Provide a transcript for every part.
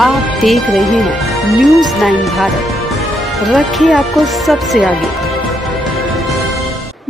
आप देख रहे हैं न्यूज़ नाइन भारत। रखिए आपको सबसे आगे।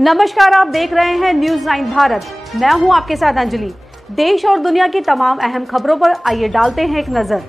नमस्कार, आप देख रहे हैं न्यूज़ नाइन भारत। मैं हूँ आपके साथ अंजलि। देश और दुनिया की तमाम अहम खबरों पर आइए डालते हैं एक नज़र।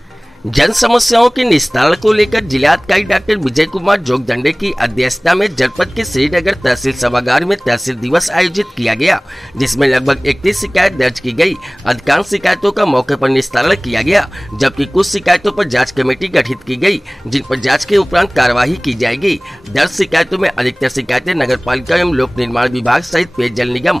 जन समस्याओं के निस्तारण को लेकर जिलाधिकारी डॉक्टर विजय कुमार जोगदंडे की अध्यक्षता में जनपद के श्रीनगर तहसील सभागार में तहसील दिवस आयोजित किया गया, जिसमें लगभग इकतीस शिकायत दर्ज की गई। अधिकांश शिकायतों का मौके पर निस्तारण किया गया, जबकि कुछ शिकायतों पर जाँच कमेटी गठित की गई, जिन पर जाँच के उपरांत कार्यवाही की जाएगी। दर्ज शिकायतों में अधिकतर शिकायतें नगर एवं लोक निर्माण विभाग सहित पेयजल निगम,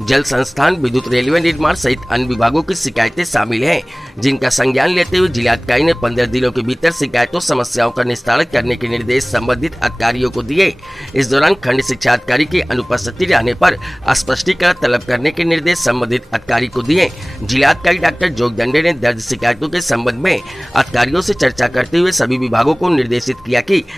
जल संस्थान, विद्युत रेलवे निर्माण सहित अन्य विभागों की शिकायतें शामिल है, जिनका संज्ञान लेते हुए जिलाधिकारी ने पंद्रह दिनों के भीतर शिकायतों, समस्याओं का निस्तारण करने के निर्देश संबंधित अधिकारियों को दिए। इस दौरान खंड शिक्षा अधिकारी की अनुपस्थिति रहने पर स्पष्टीकरण तलब करने के निर्देश संबंधित अधिकारी को दिए। जिलाधिकारी डॉक्टर जोगदंडे ने दर्ज शिकायतों के संबंध में अधिकारियों से चर्चा करते हुए सभी विभागों को निर्देशित किया कि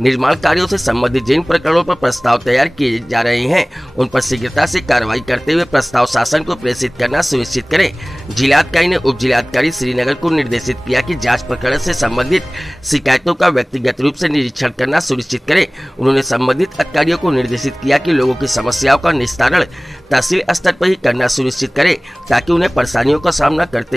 निर्माण कार्यों से संबंधित जिन प्रकरणों पर प्रस्ताव तैयार किए जा रहे हैं, उन पर शीघ्रता से कार्रवाई करते हुए प्रस्ताव शासन को प्रेषित करना सुनिश्चित करें। जिलाधिकारी ने उप जिलाधिकारी श्रीनगर को निर्देशित किया कि जाँच प्रकरण प्रकरण से संबंधित शिकायतों का व्यक्तिगत रूप से निरीक्षण करना सुनिश्चित करें। उन्होंने संबंधित अधिकारियों को निर्देशित किया कि लोगों की समस्याओं का निस्तारण तहसील स्तर पर ही करना सुनिश्चित करें, ताकि उन्हें परेशानियों का सामना करते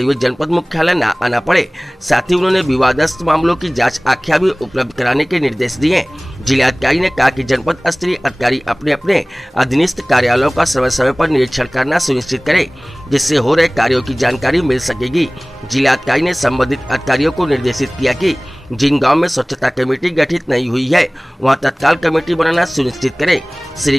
हुए जनपद मुख्यालय न आना पड़े। साथ ही उन्होंने विवादस्त मामलों की जाँच आख्या भी उपलब्ध कराने के निर्देश दिए। जिलाधिकारी ने कहा कि जनपद स्तरीय अधिकारी अपने अपने अधीनस्थ कार्यालयों का समय समय पर निरीक्षण करना सुनिश्चित करें, जिससे हो रहे कार्यों की जानकारी मिल सकेगी। जिलाधिकारी ने संबंधित अधिकारियों को निर्देशित किया कि जिन गाँव में स्वच्छता कमेटी गठित नहीं हुई है, वहाँ तत्काल कमेटी बनाना सुनिश्चित करें। श्री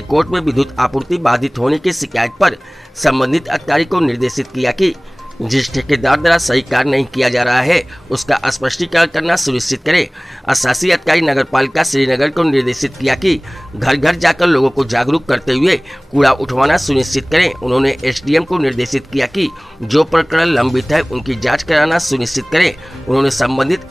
कोर्ट में विद्युत आपूर्ति बाधित होने की शिकायत पर संबंधित अधिकारी को निर्देशित किया कि जिस ठेकेदार द्वारा सही कार्य नहीं किया जा रहा है, उसका स्पष्टीकरण करना सुनिश्चित करें। अशासी अधिकारी नगर पालिका श्रीनगर को निर्देशित किया कि घर घर जाकर लोगों को जागरूक करते हुए कूड़ा उठवाना सुनिश्चित करें। उन्होंने एसडीएम को निर्देशित किया कि जो प्रकरण लंबित है, उनकी जाँच कराना सुनिश्चित करें। उन्होंने संबंधित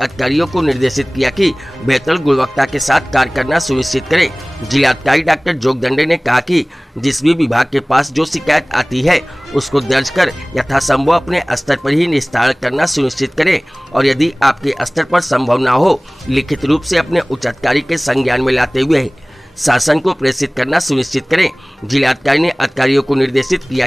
अधिकारियों को निर्देशित किया कि बेहतर गुणवत्ता के साथ कार्य करना सुनिश्चित करें। जिलाधिकारी डॉक्टर जोगदंडे ने कहा कि जिस भी विभाग के पास जो शिकायत आती है, उसको दर्ज कर यथासंभव अपने स्तर पर ही निस्तारण करना सुनिश्चित करें और यदि आपके स्तर पर संभव ना हो, लिखित रूप से अपने उच्चाधिकारी के संज्ञान में लाते हुए शासन को प्रेषित करना सुनिश्चित करें। जिलाधिकारी ने अधिकारियों को निर्देशित किया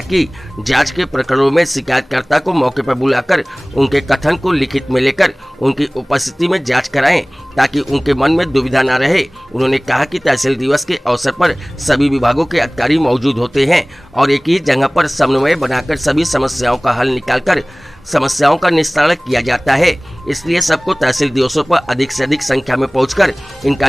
कि जाँच के प्रकरणों में शिकायतकर्ता को मौके पर बुलाकर उनके कथन को लिखित में लेकर उनकी उपस्थिति में जाँच कराएँ, ताकि उनके मन में दुविधा न रहे। उन्होंने कहा कि तहसील दिवस के अवसर पर सभी विभागों के अधिकारी मौजूद होते हैं और एक ही जगह पर समन्वय बनाकर सभी समस्याओं का हल निकालकर समस्याओं का निस्तारण किया जाता है। इसलिए सबको तहसील दिवसों पर अधिक से अधिक संख्या में पहुंचकर इनका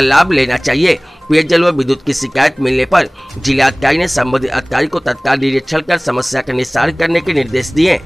लाभ लेना चाहिए। पेयजल व विद्युत की शिकायत मिलने पर जिलाधिकारी ने संबंधित अधिकारी को तत्काल निरीक्षण कर समस्या का निस्तारण करने के निर्देश दिए।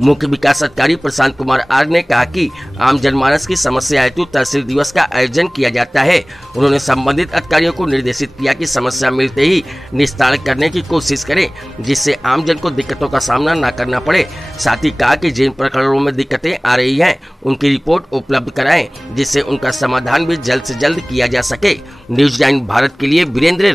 मुख्य विकास अधिकारी प्रशांत कुमार आर ने कहा कि आम जनमानस की समस्या हेतु तहसील दिवस का आयोजन किया जाता है। उन्होंने संबंधित अधिकारियों को निर्देशित किया कि समस्या मिलते ही निस्तारण करने की कोशिश करें, जिससे आम जन को दिक्कतों का सामना न करना पड़े। साथ ही कहा कि जिन प्रकरणों में दिक्कतें आ रही हैं, उनकी रिपोर्ट उपलब्ध कराएँ, जिससे उनका समाधान भी जल्द से जल्द किया जा सके। न्यूज़ नाइन भारत के लिए वीरेंद्र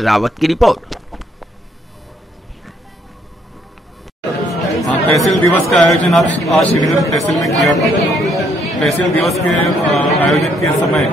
रावत की रिपोर्ट। हाँ तहसील दिवस का आयोजन आज आज श्रीनगर तहसील में किया था। तहसील दिवस के आयोजन के समय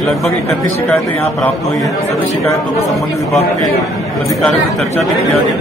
लगभग इकतीस शिकायतें यहाँ प्राप्त हुई है। सभी शिकायतों को संबंधित विभाग के अधिकारियों से चर्चा भी किया गया।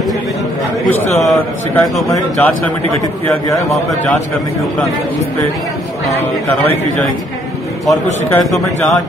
कुछ शिकायतों में जाँच कमेटी गठित किया गया है। वहाँ पर जाँच करने के उपरांत उस पर कार्रवाई की जाएगी। और कुछ शिकायतों में जहाँ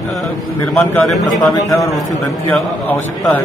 निर्माण कार्य प्रस्तावित है और उसकी धन की आवश्यकता है,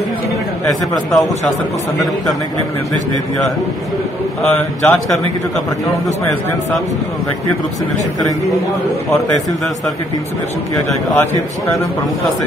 ऐसे प्रस्ताव को शासन को संदर्भित करने के लिए निर्देश दे दिया है। जाँच करने की जो प्रकरण होंगे, उसमें एसडीएम साहब व्यक्तिगत रूप से निरीक्षण करेंगे और तहसील स्तर की टीम से निरीक्षण किया जाएगा। आज की शिकायतों में प्रमुखता से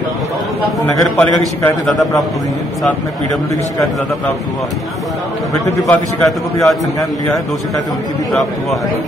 नगर पालिका की शिकायतें ज़्यादा प्राप्त हुई हैं, साथ में पीडब्ल्यूडी की शिकायतें ज़्यादा प्राप्त हुआ है। विद्युत विभाग की शिकायतों को भी आज संज्ञान लिया है, दो शिकायतें उनकी भी प्राप्त हुआ है।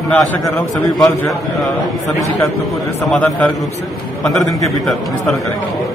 मैं आशा कर रहा हूँ सभी विभाग जो है सभी शिकायतों को जो है कारक रूप से पंद्रह दिन के भीतर निस्तारण करेंगे।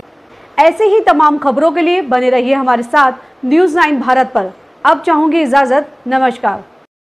ऐसे ही तमाम खबरों के लिए बने रहिए हमारे साथ न्यूज़ नाइन भारत पर। अब चाहूँगी इजाज़त, नमस्कार।